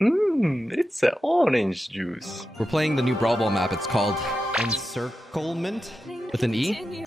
Mmm, it's an orange juice. We're playing the new Brawl Ball map. It's called Encirclement with an E. Wait,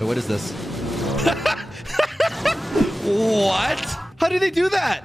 what is this? what? How did they do that?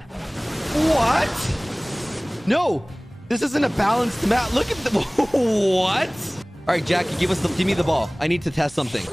What? No, this isn't a balanced map. Look at the what? All right, Jackie, give us the give me the ball. I need to test something.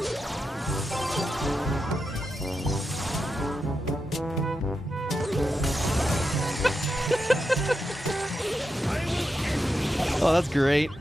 Oh, that's great.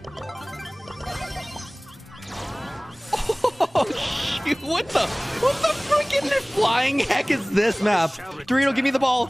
Oh, shoot. What the? What the freaking flying heck is this map? Dorito, give me the ball.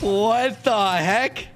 What the heck?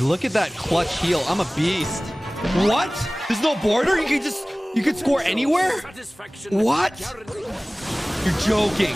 Look at that clutch heal. I'm a beast. What? There's no border? You can just... You could score anywhere? What? You're joking.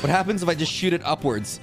What happens if I just shoot it upwards?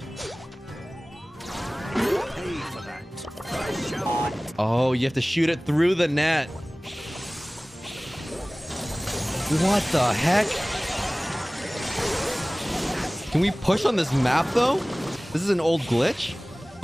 Oh, you have to shoot it through the net. What the heck? Can we push on this map though? This is an old glitch.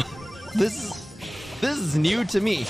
this is this is new to me.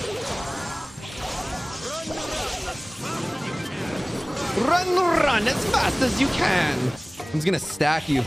Run, run as fast as you can. I'm just gonna stack you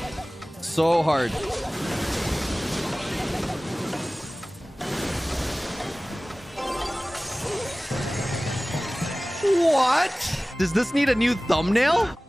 so hard. What? Does this need a new thumbnail?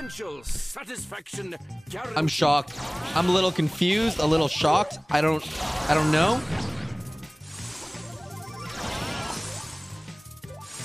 Potential satisfaction guaranteed. I'm shocked. I'm a little confused, a little shocked. I don't I don't know.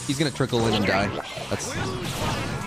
He's gonna trickle in and die. That's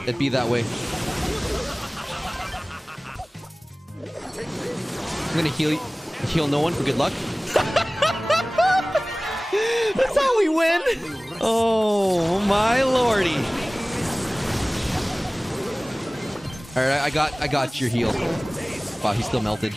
it'd be that way. I'm gonna heal heal no one for good luck. That's how we win. Oh my lordy. All right, I got I got your heal. Wow, he's still melted.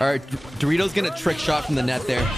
All right, Dorito's gonna trick shot from the net there.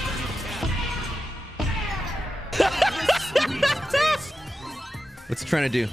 What's he trying to do?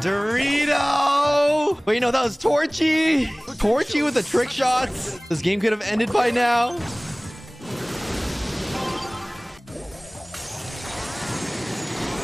Dorito! Wait, no, that was Torchy! Torchy with the trick shots. This game could have ended by now.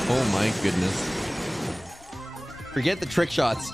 Oh my goodness. Forget the trick shots.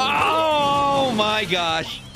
Oh my gosh.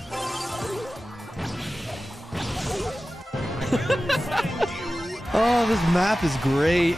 oh, this map is great.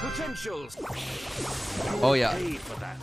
Potentials. Oh yeah. Pay for that,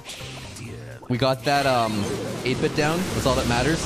dear. We got that um 8-bit down. That's all that matters.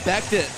Expect it.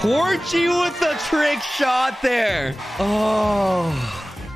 Torchy with the trick shot there. Oh,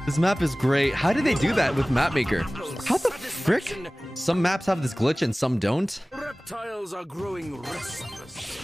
this map is great. How did they do that with Mapmaker? How the frick? Some maps have this glitch and some don't. Reptiles are growing restless.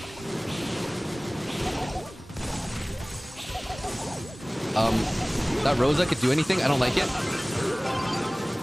Um, that Rosa could do anything. I don't like it.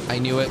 I knew it.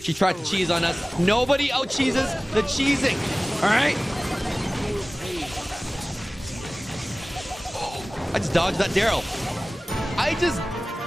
She tried to cheese on us. Nobody out cheeses the cheesing. All right. I just dodged that Darryl. I just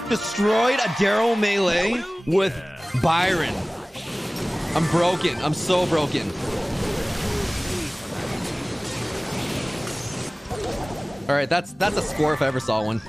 destroyed a Darryl melee with Byron. I'm broken. I'm so broken. All right, that's that's a score if I ever saw one.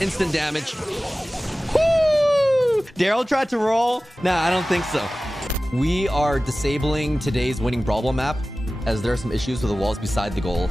Instant damage. Darryl tried to roll. Nah, I don't think so. We are disabling today's winning Brawl Ball map as there are some issues with the walls beside the goal.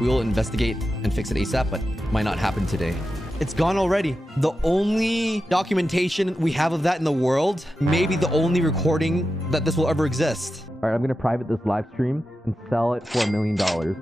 We will investigate and fix it ASAP, but might not happen today. It's gone already. The only documentation we have of that in the world, maybe the only recording that this will ever exist. All right, I'm going to private this live stream and sell it for a million dollars.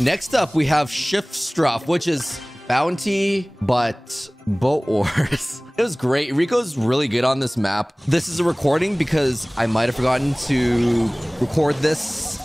Next up, we have Schiffstruff, which is bounty, but boat wars. It was great. Rico's really good on this map. This is a recording because I might have forgotten to record this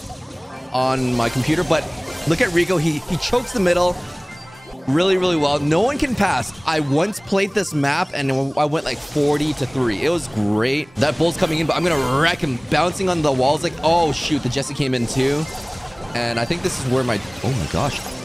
on my computer, but look at Rico. He, he chokes the middle really, really well. No one can pass. I once played this map and I went like 40 to 3. It was great. That bull's coming in, but I'm going to wreck him. Bouncing on the walls like, oh, shoot. The Jesse came in too. And I think this is where my... Oh, my gosh.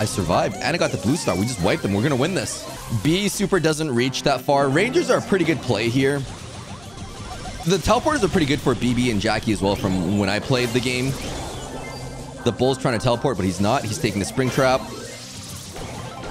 I survived. And I got the blue star. We just wiped them. We're going to win this. B super doesn't reach that far. Rangers are a pretty good play here. The teleporters are pretty good for Bibi and Jackie as well from when I played the game. The bull's trying to teleport, but he's not. He's taking the spring trap.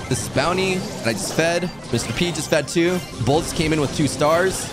This is Bounty, and I just fed. Mr. P just fed too. Bull just came in with two stars.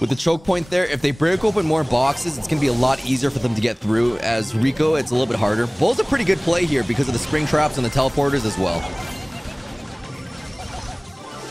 With the choke point there, if they break open more boxes, it's going to be a lot easier for them to get through. As Rico, it's a little bit harder. Bull's a pretty good play here because of the spring traps and the teleporters as well.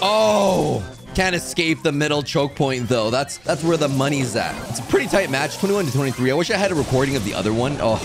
Oh! Can't escape the middle choke point though. That's that's where the money's at. It's a pretty tight match, 21 to 23. I wish I had a recording of the other one. Oh,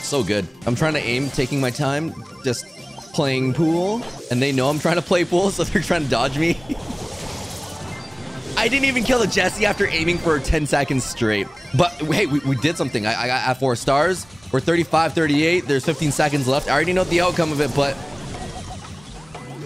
so good. I'm trying to aim, taking my time, just playing pool. And they know I'm trying to play pool, so they're trying to dodge me. I didn't even kill a Jesse after aiming for 10 seconds straight. But hey, we, we did something. I, I got at four stars. We're 35, 38. There's 15 seconds left. I already know the outcome of it, but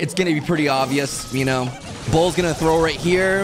it's going to be pretty obvious, you know. Bull's going to throw right here.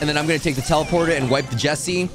And then I'm going to take the teleporter and wipe the Jesse.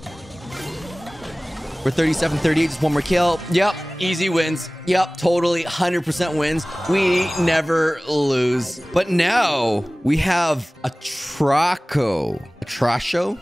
We're 37, 38. Just one more kill. Yep. Easy wins. Yep. Totally 100% wins. We never lose. But now we have a Traco. A Trasho?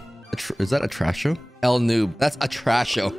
Is that a Trasho? El Noob. That's a Trasho.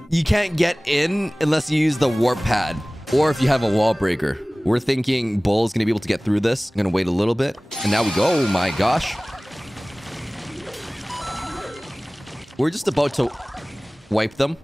you can't get in unless you use the warp pad or if you have a wall breaker. We're thinking Bull's going to be able to get through this. I'm going to wait a little bit. And now we go. Oh my gosh. We're just about to wipe them.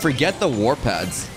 Forget the war pads.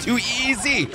Too easy.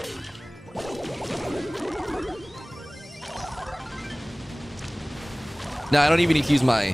Now I don't even need to use my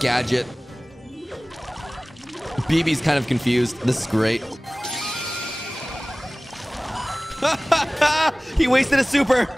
gadget. Bibi's kind of confused. This is great. he wasted a super.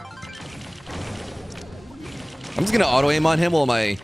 I'm just gonna auto aim on him while my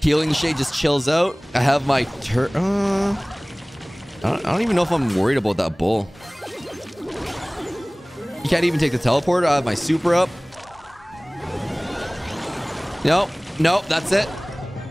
healing shade just chills out. I have my tur- uh, I don't, I don't even know if I'm worried about that bull. You can't even take the teleporter. I have my super up. Nope. Nope. That's it.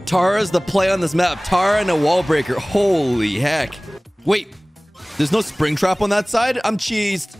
Tara's the play on this map. Tara and a wall breaker. Holy heck. Wait. There's no spring trap on that side? I'm cheesed.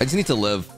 I just need to live.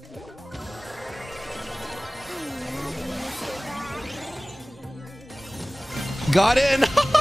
Got in.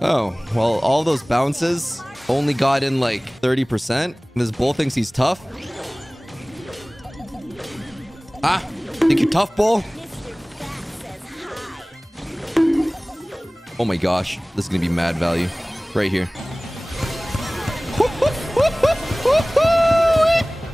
oh, well, all those bounces only got in like 30%. This bull thinks he's tough. Ah, think you're tough, bull? Oh my gosh, this is gonna be mad value right here.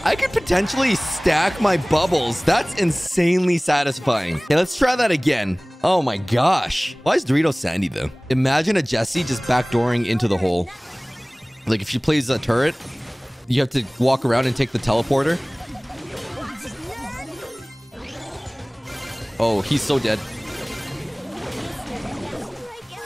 I could potentially stack my bubbles. That's insanely satisfying. Okay, let's try that again. Oh my gosh. Why is Dorito sandy though? Imagine a Jesse just backdooring into the hole. Like if she plays a turret, you have to walk around and take the teleporter. Oh, he's so dead.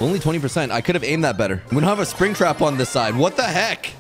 Only 20%. I could have aimed that better. We don't have a spring trap on this side. What the heck?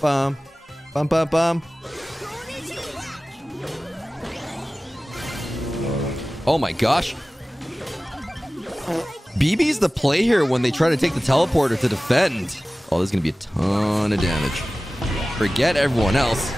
Bum. Bum, bum, bum. Oh my gosh. Bibi's the play here when they try to take the teleporter to defend. Oh, there's going to be a ton of damage. Forget everyone else.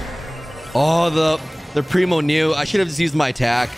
Oh, the, the Primo knew. I should have just used my attack.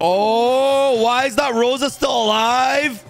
Oh, why is that Rosa still alive?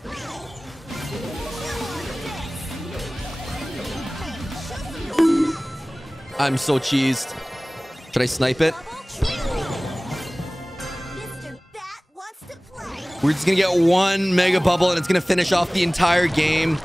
I'm so cheesed. Should I snipe it? We're just gonna get one mega bubble and it's gonna finish off the entire game.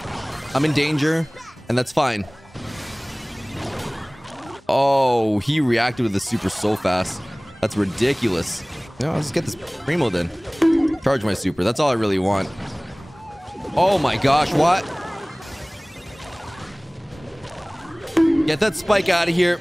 I'm in danger, and that's fine. Oh, he reacted with the super so fast. That's ridiculous. Yeah, I'll just get this Primo then. Charge my super. That's all I really want. Oh my gosh, what? Get that spike out of here.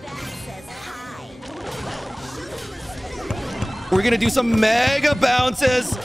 We're gonna do some mega bounces.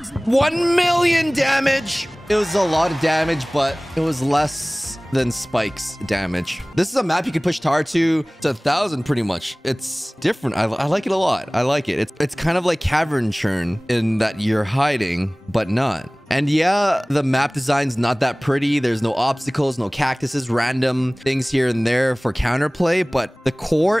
One million damage. It was a lot of damage, but it was less than Spike's damage. This is a map you could push tar to to a thousand pretty much. It's different. I, I like it a lot. I like it. It's, it's kind of like Cavern Churn in that you're hiding, but not. And yeah, the map design's not that pretty. There's no obstacles, no cactuses, random things here and there for counterplay, but the core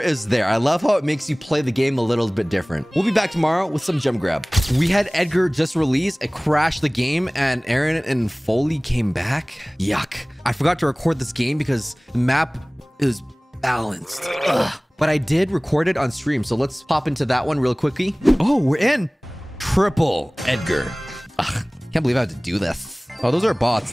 is there. I love how it makes you play the game a little bit different. We'll be back tomorrow with some gem grab. We had Edgar just released. It crashed the game and Aaron and Foley came back. Yuck. I forgot to record this game because the map is balanced. Ugh. But I did record it on stream, so let's pop into that one real quickly. Oh, we're in. Triple Edgar. Ugh, can't believe I have to do this. Oh, those are bots.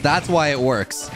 That's why it works.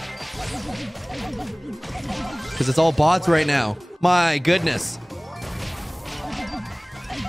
Because it's all bots right now. My goodness.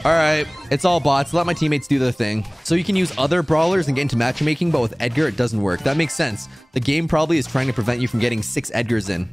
All right, it's all bots. Let my teammates do their thing. So you can use other brawlers and get into matchmaking, but with Edgar, it doesn't work. That makes sense. The game probably is trying to prevent you from getting six Edgars in.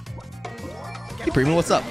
Hey, Primo, what's up?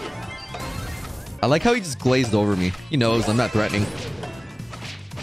I like how he just glazed over me. He knows I'm not threatening.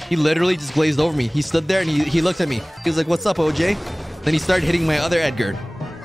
He literally just glazed over me. He stood there and he, he looked at me. He was like, what's up, OJ? Then he started hitting my other Edgar.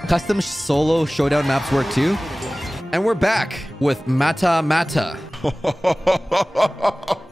Custom solo showdown maps work too. And we're back with Mata Mata.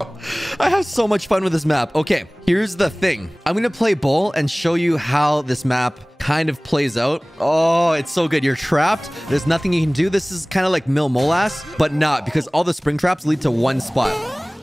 I have so much fun with this map. Okay, here's the thing. I'm going to play Bull and show you how this map kind of plays out. Oh, it's so good. You're trapped. There's nothing you can do. This is kind of like Mill Molas, but not because all the spring traps lead to one spot.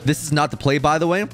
This is not the play, by the way.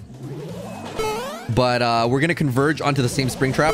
But uh, we're going to converge onto the same spring trap.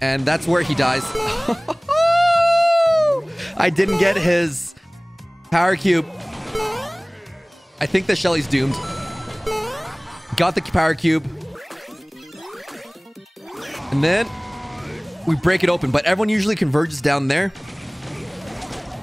And that's where he dies. I didn't get his power cube. I think that Shelly's doomed. Got the power cube. And then we break it open, but everyone usually converges down there.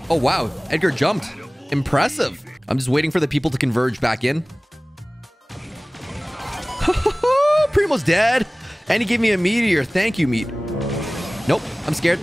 Oh, wow. Edgar jumped. Impressive. I'm just waiting for the people to converge back in. Primo's dead. And he gave me a meteor. Thank you, meat. Nope. I'm scared.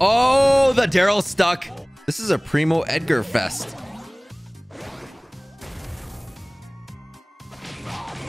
oh, the Darryl stuck. This is a Primo Edgar fest.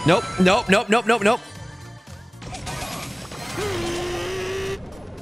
Nope, nope, nope, nope, nope, nope.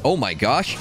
Oh my gosh.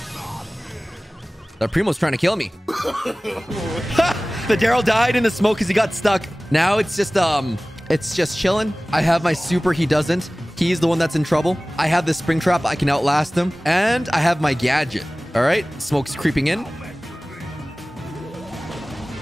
The Primo's trying to kill me. the Darryl died in the smoke because he got stuck. Now it's just, um, it's just chilling. I have my super, he doesn't. He's the one that's in trouble. I have this spring trap, I can outlast him. And I have my gadget. All right, smoke's creeping in.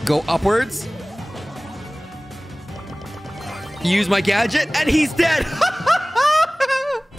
Go upwards. Use my gadget, and he's dead.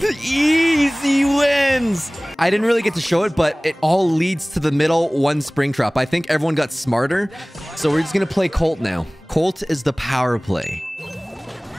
Easy wins. I didn't really get to show it, but it all leads to the middle one spring trap. I think everyone got smarter. So we're just going to play Colt now. Colt is the power play.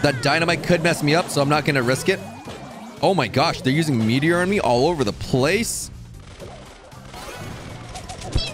That dynamite could mess me up, so I'm not going to risk it. Oh my gosh, they're using meteor on me all over the place.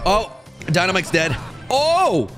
Oh, dynamite's dead. Oh,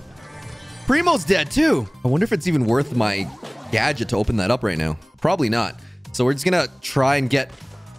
Primo's dead too. I wonder if it's even worth my gadget to open that up right now. Probably not. So we're just gonna try and get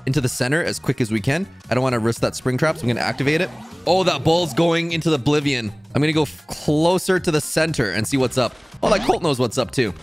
into the center as quick as we can. I don't want to risk that spring trap, so I'm gonna activate it. Oh, that bull's going into the oblivion. I'm gonna go closer to the center and see what's up. Oh, that Colt knows what's up too.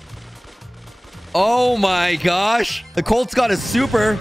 Oh my gosh. The Colt's got a super.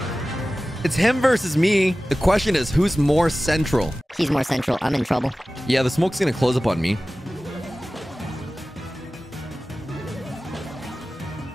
It's him versus me. The question is, who's more central? He's more central. I'm in trouble. Yeah, the smoke's gonna close up on me.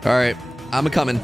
All right, I'm a coming.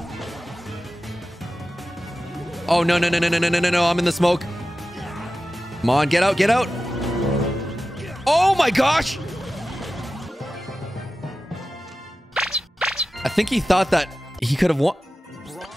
Oh no no no no no no no no! I'm in the smoke. Come on, get out, get out! Oh my gosh! I think he thought that he could have won.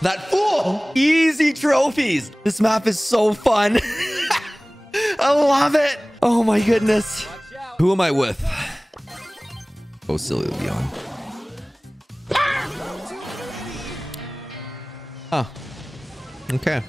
That fool! Easy trophies. This map is so fun. I love it. Oh my goodness. Who am I with? Oh, silly Leon. Oh. Okay.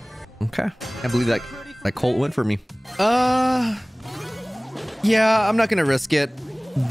Okay. Can't believe that that Colt went for me. Uh. Yeah, I'm not gonna risk it.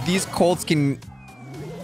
These Colts can.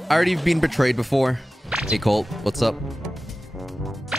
I already been betrayed before. Hey Colt, what's up?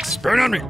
Spurn on me!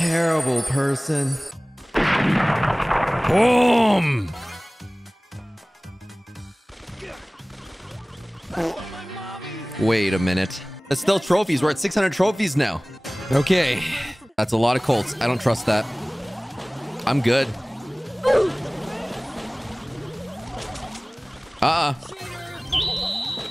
Terrible person. Boom! Wait a minute. That's still trophies. We're at 600 trophies now. Okay. That's a lot of Colts. I don't trust that. I'm good. Uh-uh.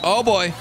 Oh, boy.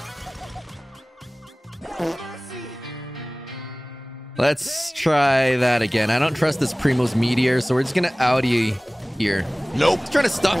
Let's try that again. I don't trust this Primo's Meteor, so we're just gonna Audi here. Nope. He's trying to stop.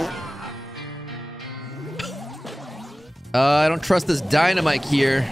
Uh, I don't trust this dynamite here.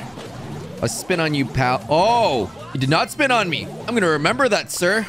A spin on you, pal. Oh, you did not spin on me. I'm gonna remember that, sir.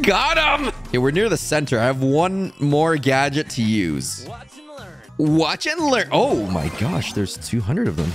Got him. Okay, we're near the center. I have one more gadget to use. Watch and learn. Watch and learn. Oh my gosh, there's 200 of them.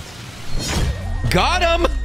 Got him.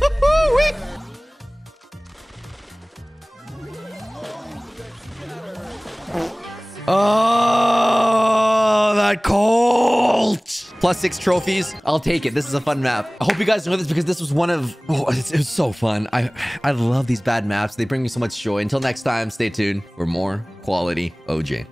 Oh, that Colt. Plus six trophies. I'll take it. This is a fun map. I hope you guys know this because this was one of... Oh, it was so fun. I, I love these bad maps. They bring me so much joy. Until next time, stay tuned for more quality OJ.